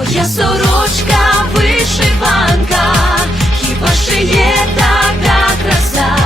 Моя сорочка вишиванка, хіба ще є така краса,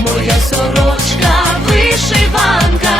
моя сорочка вишиванка,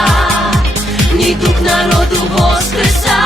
в ній дух народу воскреса,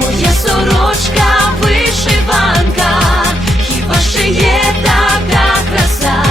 моя сорочка вишиванка, хіба ще є така краса,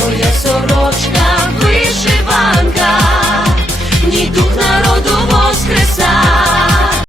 моя сорочка вишиванка, в дух народу.